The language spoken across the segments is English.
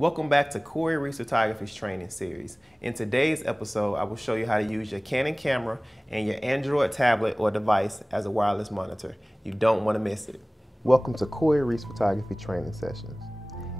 Welcome back to Corey Reese Photography's training series. In today's episode, I will show you how to use your Canon camera and your Android tablet or device as a wireless monitor. You don't want to miss it. Welcome to Corey Reese Photography training sessions.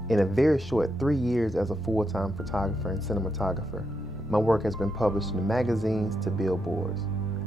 In a very short three years as a full-time photographer and cinematographer, my work has been published in magazines to billboards.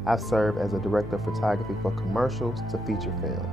I've served as a director of photography for commercials to feature film.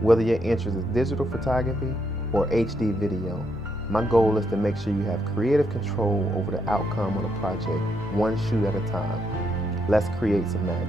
Whether your interest is digital photography or HD video, my goal is to make sure you have creative control over the outcome on a project, one shoot at a time. Let's create some magic.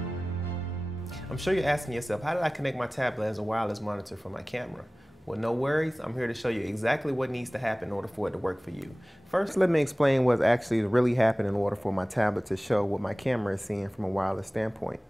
I'm sure you're asking yourself, how did I connect my tablet as a wireless monitor for my camera? Well, no worries. I'm here to show you exactly what needs to happen in order for it to work for you. First, let me explain what's actually really happened in order for my tablet to show what my camera is seeing from a wireless standpoint.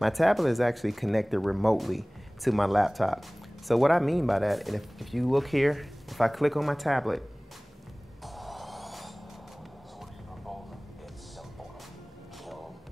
My tablet is actually connected remotely to my laptop. So what I mean by that, if, if you look here, if I click on my tablet,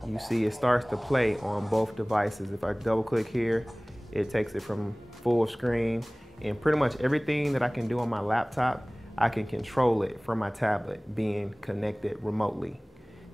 you see it starts to play on both devices. If I double click here, it takes it from full screen and pretty much everything that I can do on my laptop, I can control it from my tablet being connected remotely.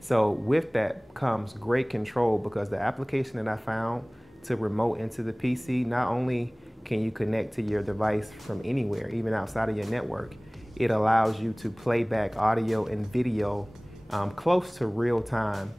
So with that comes great control because the application that I found to remote into the PC, not only can you connect to your device from anywhere, even outside of your network, it allows you to play back audio and video um, close to real time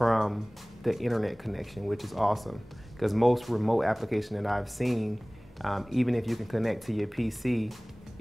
from the internet connection, which is awesome. Because most remote application that I've seen um, even if you can connect to your PC,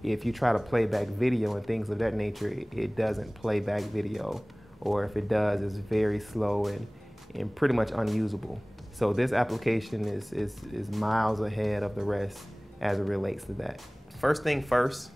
if you try to play back video and things of that nature, it, it doesn't play back video. Or if it does, it's very slow and, and pretty much unusable. So this application is, is, is miles ahead of the rest as it relates to that. First thing first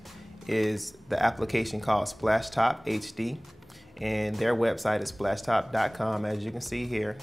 is the application called Splashtop HD and their website is splashtop.com as you can see here.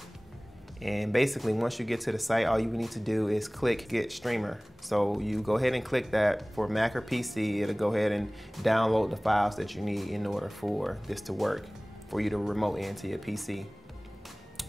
And basically, once you get to the site, all you need to do is click Get Streamer. So you go ahead and click that for Mac or PC. It'll go ahead and download the files that you need in order for this to work, for you to remote into your PC.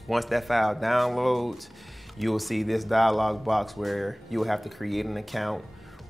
Once that file downloads, you'll see this dialog box where you'll have to create an account,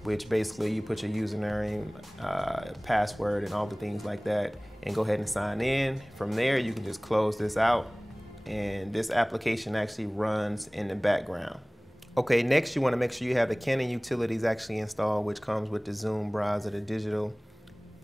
which basically you put your username, uh, password, and all the things like that, and go ahead and sign in. From there, you can just close this out and this application actually runs in the background. Okay, next you want to make sure you have the Canon utilities actually installed, which comes with the Zoom browser, the digital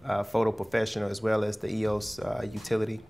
uh, photo professional, as well as the EOS uh, utility.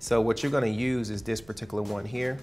So what you're going to use is this particular one here.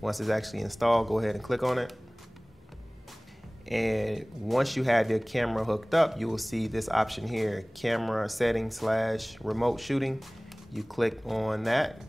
Once it's actually installed, go ahead and click on it. And once you have your camera hooked up, you will see this option here, camera settings slash remote shooting. You click on that,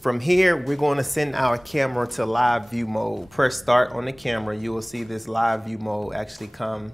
from here, we're going to send our camera to live view mode. Press start on the camera. You will see this live view mode actually come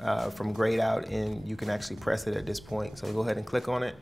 uh, from grayed out and you can actually press it at this point. So go ahead and click on it.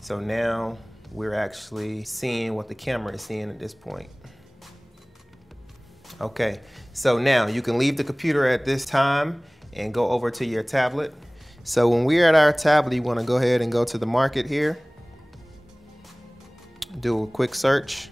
So now we're actually seeing what the camera is seeing at this point. Okay, so now you can leave the computer at this time and go over to your tablet. So when we're at our tablet, you wanna go ahead and go to the market here do a quick search,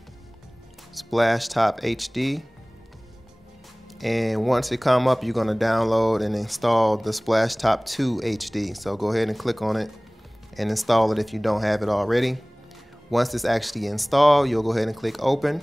Splashtop HD. And once it come up, you're gonna download and install the Splashtop 2 HD. So go ahead and click on it and install it if you don't have it already. Once it's actually installed, you'll go ahead and click open.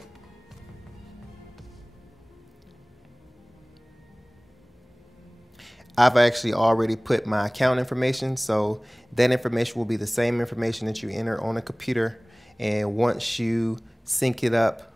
I've actually already put my account information, so that information will be the same information that you enter on a computer and once you sync it up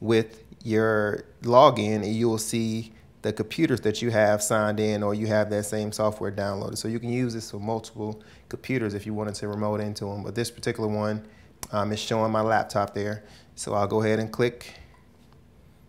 with your login, you will see the computers that you have signed in or you have that same software downloaded. So you can use this for multiple computers if you wanted to remote into them. But this particular one um, is showing my laptop there. So I'll go ahead and click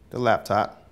the laptop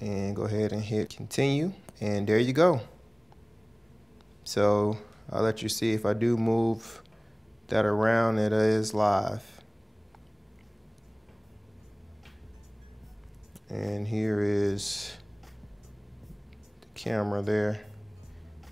and go ahead and hit continue. And there you go. So I'll let you see if I do move that around it is live. And here is the camera there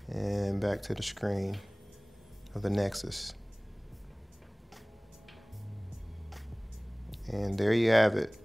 and back to the screen of the Nexus. And there you have it.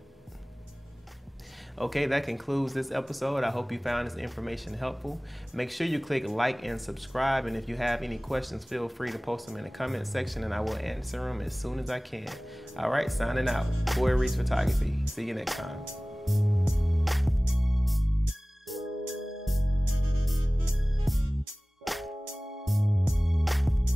Okay, that concludes this episode. I hope you found this information helpful. Make sure you click like and subscribe. And if you have any questions, feel free to post them in the comment section and I will answer them as soon as I can. All right, signing out. Corey Reese Photography. See you next time.